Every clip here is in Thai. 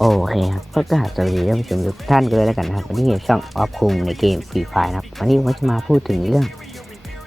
โอเคครับก็กราบสวัสดีท่านผู้ชมทุกท่านเลยแล้วกันนะครับวันนี้อยู่ช่องออฟคุงในเกมฟรีไฟนะครับวันนี้ผมจะมาพูดถึงเรื่อง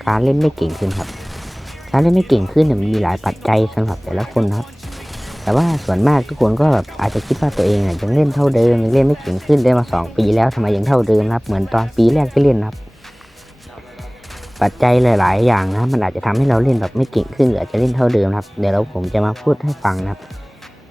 การเล่นไม่เก่งขึ้นครับ การเล่นไม่เก่งขึ้นเนี่ยมันมีหลายปัจจัยสำหรับแต่ละคนครับ แต่ว่าส่วนมากทุกคนก็แบบอาจจะคิดว่าตัวเองเนี่ยยังเล่นเท่าเดิมยังเล่นไม่เก่งขึ้นได้มาสองปีแล้วทำไมยังเท่าเดิมครับ เหมือนตอนปีแรกที่เล่นครับ ปัจจัยหลาย ๆ อย่างนะมันอาจจะทำให้เราเล่นแบบไม่เก่งขึ้นหรืออาจจะเล่นเท่าเดิมครับเดี๋ยวเราผมจะมาพูดให้ฟังนะครับ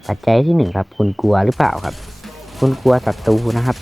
ปัจจัยที่หนึ่งครับ คุณกลัวหรือเปล่าครับ คุณกลัวศัตรูนะครับ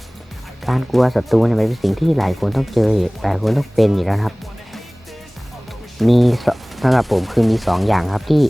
การกลัวศัตรูเนี่ยมันเป็นสิ่งที่หลายคนต้องเจอหลายคนต้องเป็นอยู่แล้วครับ มีสสำหรับผมคือมีสองอย่างครับที่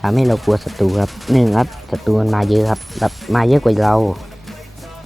ทำให้เรากลัวศัตรูครับหนึ่งครับศัตรูมันมาเยอะครับแบบมาเยอะกว่าเรา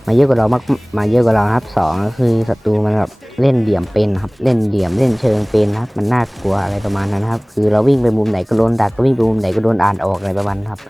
มาเยอะกว่าเรามากมาเยอะกว่าเราครับสองก็คือศัตรูมันแบบเล่นเหลี่ยมเป็นครับ เล่นเหลี่ยมเล่นเชิงเป็นครับ มันน่ากลัวอะไรประมาณนั้นครับ คือเราวิ่งไปมุมไหนก็โดนดักก็วิ่งไปมุมไหนก็โดนอ่านออกอะไรประมาณนั้นครับ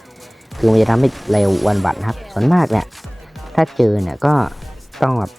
คือมันจะทำให้เร็ววันบัตรนะครับ ส่วนมากเนี่ย ถ้าเจอเนี่ยก็ต้องแบบ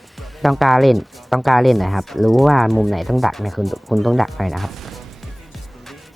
ต้องกล้าเล่นต้องกล้าเล่นนะครับ รู้ว่ามุมไหนต้องดักเนี่ยคุณคุณต้องดักไปนะครับ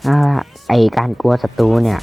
อ่าไอการกลัวศัตรูเนี่ย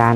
การ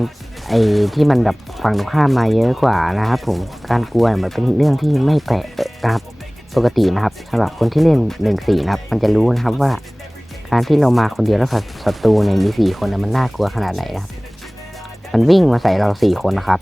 ไอที่มันแบบฝั่งตรงข้ามมาเยอะกว่านะครับ ผมการกลัวเนี่ยมันเป็นเรื่องที่ไม่แปลกนะครับปกตินะครับสำหรับคนที่เล่นหนึ่งสี่นะครับ มันจะรู้นะครับว่า การที่เรามาคนเดียวแล้วศัตรูเนี่ยมีสี่คนเนี่ยมันน่ากลัวขนาดไหนนะครับ มันวิ่งมาใส่เราสี่คนนะครับ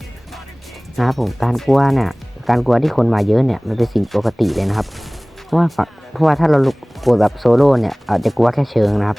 นะครับผมการกลัวเนี่ย การกลัวที่คนมาเยอะเนี่ยมันเป็นสิ่งปกติเลยนะครับ เพราะว่าเพราะว่าถ้าเรากดแบบโซโล่เนี่ยอาจจะกลัวแค่เชิงนะครับ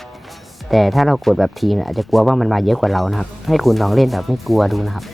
แต่ถ้าเรากดแบบทีมเนี่ยอาจจะกลัวว่ามันมาเยอะกว่าเรานะครับ ให้คุณลองเล่นแบบไม่กลัวดูนะครับ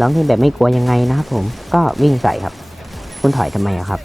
ลองเล่นแบบไม่กลัวยังไงนะครับผมก็วิ่งใส่ครับ คุณถอยทำไมอะครับ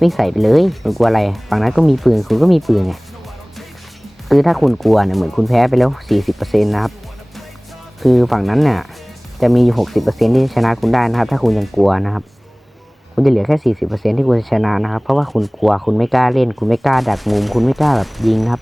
วิ่งใส่ไปเลยคุณกลัวอะไรฝั่งนั้นก็มีปืนคุณก็มีปืนไงคือถ้าคุณกลัวเนี่ยเหมือนคุณแพ้ไปแล้ว40%นะครับ คือฝั่งนั้นเนี่ย จะมีอยู่หกสิบเปอร์เซ็นที่ชนะคุณได้นะครับ ถ้าคุณยังกลัวนะครับ คุณจะเหลือแค่สี่สิบเปอร์เซ็นที่คุณจะชนะนะครับ เพราะว่าคุณกลัวคุณไม่กล้าเล่น คุณไม่กล้าดักมุม คุณไม่กล้าแบบยิงครับ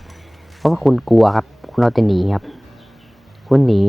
เพราะว่าคุณกลัวครับ คุณเอาแต่หนีครับ คุณหนี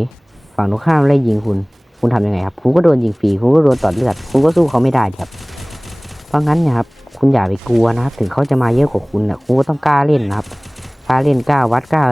ฝั่งตรงข้ามไล่ยิงคุณ คุณทำยังไงครับ คุณก็โดนยิงฟรี คุณก็โดนตอดเลือด คุณก็สู้เขาไม่ได้ครับ เพราะงั้นเนี่ยครับ คุณอย่าไปกลัวนะครับ ถึงเขาจะมาเยอะกว่าคุณนี่ยคุณก็ต้องกล้าเล่นนะครับ กล้าเล่นกล้าวัดกล้า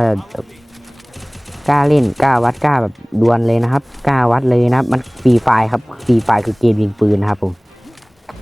กล้าเล่นกล้าวัดกล้าแบบดวลเลยนะครับกล้าวัดเลยนะมันฟรีไฟครับฟรีไฟคือเกมยิงปืนนะครับผม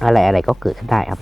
อะไรอะไรก็เกิดขึ้นได้ครับ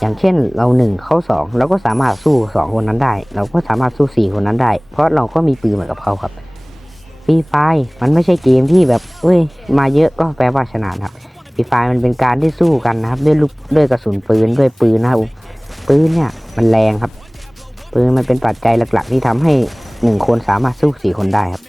อย่างเช่นเราหนึ่งเข้าสองเราก็สามารถสู้สองคนนั้นได้ เราก็สามารถสู้สี่คนนั้นได้ เพราะเราก็มีปืนเหมือนกับเขาครับฟรีไฟมันไม่ใช่เกมที่แบบเอ้ย มาเยอะก็แปลว่าชนะครับฟรีไฟมันเป็นการที่สู้กันนะครับ ด้วยลูกด้วยกระสุนปืนด้วยปืนนะครับปืนเนี่ยมันแรงครับปืนมันเป็นปัจจัยหลัก ๆ ที่ทำให้ หนึ่งคนสามารถสู้สี่คนได้ครับ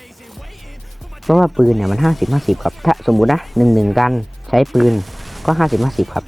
เพราะว่าปืนเนี่ยมันห้าสิบห้าสิบครับ ถ้าสมมุตินะหนึ่งหนึ่งกันใช้ปืนก็ห้าสิบห้าสิบครับ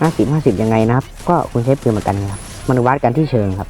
ห้าสิบห้าสิบยังไงนะครับ ก็คุณใช้ปืนเหมือนกันครับ มันวัดกันที่เชิงครับ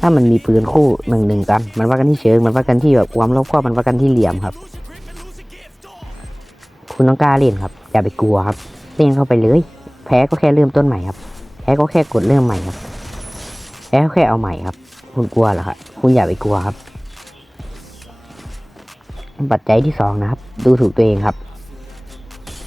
ถ้ามันมีปืนคู่หนึ่งหนึ่งกัน มันวัดกันที่เชิง มันวัดกันที่แบบความรอบคอบมันวัดกันที่เหลี่ยมครับ คุณต้องกล้าเล่นครับ อย่าไปกลัวครับ เล่นเข้าไปเลย แพ้ก็แค่เริ่มต้นใหม่ครับ แพ้ก็แค่กดเริ่มใหม่ครับ แพ้ก็แค่เอาใหม่ครับ คุณกลัวเหรอครับคุณอย่าไปกลัวครับ ปัจจัยที่สองนะครับ ดูถูกตัวเองครับ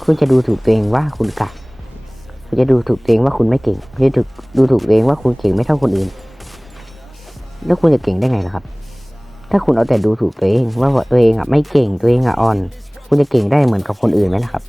คุณจะดูถูกตัวเองว่าคุณกักคุณจะดูถูกตัวเองว่าคุณไม่เก่งคุณจะถูกดูถูกตัวเองว่าคุณเก่งไม่เท่าคนอื่น แล้วคุณจะเก่งได้ไงล่ะครับ ถ้าคุณเอาแต่ดูถูกตัวเองว่าตัวเองอะไม่เก่งตัวเองอะอ่อน คุณจะเก่งได้เหมือนกับคนอื่นไหมล่ะครับ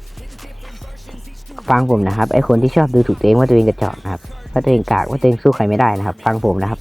ฟังผมนะครับไอคนที่ชอบดูถูกตัวเองว่าตัวเองกระจอกนะครับว่าตัวเองกากว่าตัวเองสู้ใครไม่ได้นะครับ ฟังผมนะครับ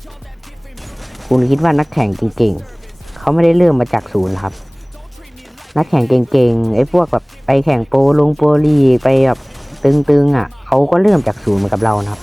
คุณคิดว่านักแข่งเก่งๆ เขาไม่ได้เริ่มมาจากศูนย์ครับ นักแข่งเก่งๆ ไอ้พวกแบบไปแข่งโปรลงโปรลีไปแบบตึงๆอะ เขาก็เริ่มจากศูนย์เหมือนกับเรานะครับ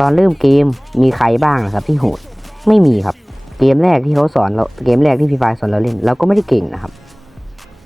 ตอนเริ่มเกมมีใครบ้างนะครับที่โหด ไม่มีครับ เกมแรกที่เขาสอนเรา เกมแรกที่พี่ฟายสอนเราเล่น เราก็ไม่ได้เก่งนะครับ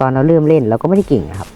ตอนเราเริ่มเล่นเราก็ไม่ได้เก่งนะครับ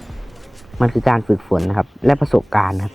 มันคือการฝึกฝนนะครับ และประสบการณ์ครับ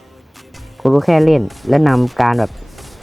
คุณก็แค่เล่น และนำการแบบ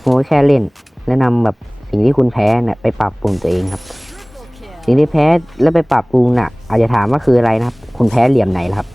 คุณก็แค่เล่น และนำแบบ สิ่งที่คุณแพ้เนี่ยไปปรับปรุงตัวเองครับ สิ่งที่แพ้แล้วไปปรับปรุงน่ะ อาจจะถามว่าคืออะไรนะครับ คุณแพ้เหลี่ยมไหนล่ะครับ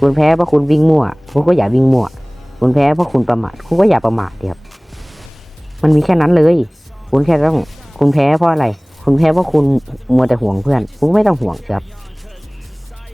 คุณแพ้เพราะคุณวิ่งมั่วคุณก็อย่าวิ่งมั่ว คุณแพ้เพราะคุณประมาทคุณก็อย่าประมาทดีครับ มันมีแค่นั้นเลย คุณแค่ต้อง คุณแพ้เพราะอะไร คุณแพ้เพราะคุณมัวแต่ห่วงเพื่อน คุณก็ไม่ต้องห่วงครับ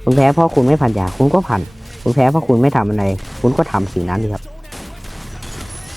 คุณแพ้เพราะคุณไม่ผ่านยาคุณก็ผ่านคุณแพ้เพราะคุณไม่ทำอะไร คุณก็ทำสิ่งนั้นดีครับ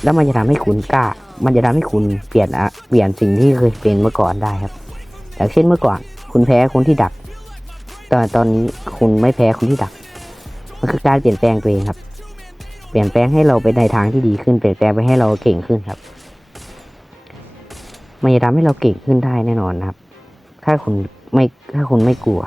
แล้วมันจะทำให้คุณกล้า มันจะทำให้คุณเปลี่ยนอะเปลี่ยนสิ่งที่เคยเป็นเมื่อก่อนได้ครับ อย่างเช่นเมื่อก่อน คุณแพ้คนที่ดักแต่ตอนนี้คุณไม่แพ้คนที่ดัก มันคือการเปลี่ยนแปลงตัวเองครับ เปลี่ยนแปลงให้เราไปในทางที่ดีขึ้น เปลี่ยนแปลงไปให้เราเก่งขึ้นครับ มันจะทำให้เราเก่งขึ้นได้แน่นอนครับ ถ้าคุณไม่ ถ้าคุณไม่กลัว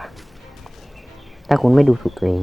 ถ้าคุณไม่ดูถูกตัวเอง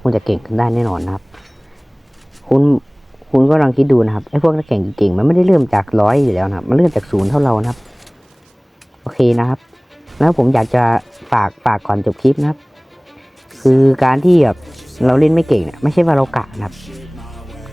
คุณจะเก่งขึ้นได้แน่นอนครับ คุณ คุณก็ลองคิดดูนะครับไอ้พวกนักแข่งเก่งๆมันไม่ได้เริ่มจากร้อยอยู่แล้วนะครับ มันเริ่มจากศูนย์เท่าเรานะครับ โอเคนะครับ แล้วผมอยากจะฝากฝากก่อนจบคลิปนะครับ คือการที่แบบเราเล่นไม่เก่งเนี่ยไม่ใช่ว่าเรากากนะครับ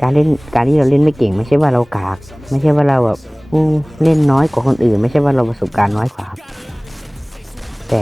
การเล่นการที่เราเล่นไม่เก่ง ไม่ใช่ว่าเรากากไม่ใช่ว่าเราแบบอู้เล่นน้อยกว่าคนอื่น ไม่ใช่ว่าเราประสบการณ์น้อยกว่าครับแต่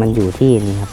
มันอยู่ที่นี่ครับ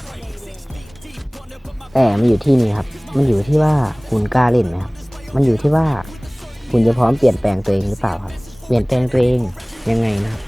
แต่มันอยู่ที่นี่ครับ มันอยู่ที่ว่าคุณกล้าเล่นไหมครับ มันอยู่ที่ว่าคุณจะพร้อมเปลี่ยนแปลงตัวเองหรือเปล่าครับ เปลี่ยนแปลงตัวเองยังไงนะครับ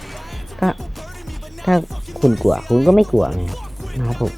ก็ถ้าคุณกลัวคุณก็ไม่กลัวไงครับนะครับผม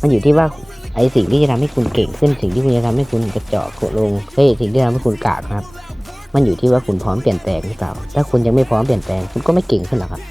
มันอยู่ที่ว่าไอสิ่งที่จะทำให้คุณเก่งขึ้นสิ่งที่คุณจะทำให้คุณกระจอกโกลงเฮ้ยสิ่งที่ทำให้คุณกากนะครับ มันอยู่ที่ว่าคุณพร้อมเปลี่ยนแปลงหรือเปล่า ถ้าคุณยังไม่พร้อมเปลี่ยนแปลงคุณก็ไม่เก่งขึ้นหรอกครับ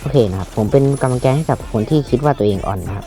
โอเคนะครับ ผมเป็นกำลังใจให้กับคนที่คิดว่าตัวเองอ่อนนะครับ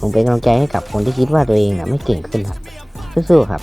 ผมเป็นกำลังใจให้กับคนที่คิดว่าตัวเองน่ะไม่เก่งขึ้นครับสู้ๆครับ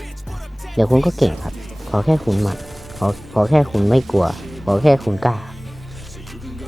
เดี๋ยวคุณก็เก่งครับ ขอแค่คุณหมันขอขอแค่คุณไม่กลัว ขอแค่คุณกล้า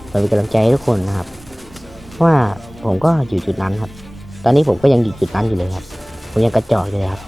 เราเป็นกำลังใจให้ทุกคนนะครับ ว่าผมก็อยู่จุดนั้นครับ ตอนนี้ผมก็ยังอยู่จุดนั้นอยู่เลยครับ ผมยังกระจอกอยู่เลยครับ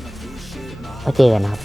ก็เจอกันนะครับ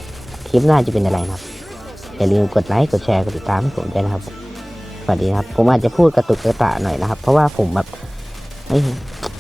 คลิปหน้าจะเป็นอะไรนะครับ อย่าลืมกดไลค์ กดแชร์ กดติดตามให้ผมด้วยนะครับ สวัสดีครับ ผมอาจจะพูดกระตุกกระตะหน่อยนะครับ เพราะว่าผมแบบเอ้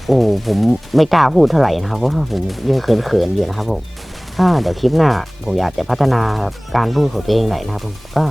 โอ้ผมไม่กล้าพูดเท่าไหร่นะครับเพราะว่าผมยังเขินๆอยู่นะครับผมถ้าเดี๋ยวคลิปหน้า ผมอยากจะพัฒนาการพูดของตัวเองหน่อยนะครับผมก็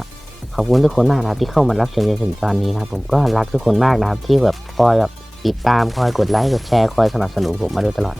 ขอบคุณทุกคนมากนะครับ ที่เข้ามารับชมจนถึงตอนนี้นะครับ ผมก็รักทุกคนมากนะครับ ที่แบบคอยแบบติดตามคอยกดไลค์กดแชร์คอยสนับสนุนผมมาโดยตลอด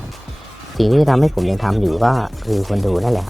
สิ่งที่ทำให้ผมยังทำอยู่ก็คือคนดูนั่นแหละ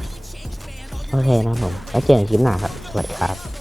โอเคนะผม แล้วเจอกันคลิปหน้าครับ สวัสดีครับ